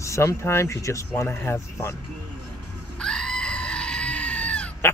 Sometimes you just want to have fun.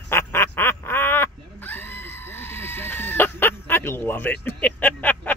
I love it.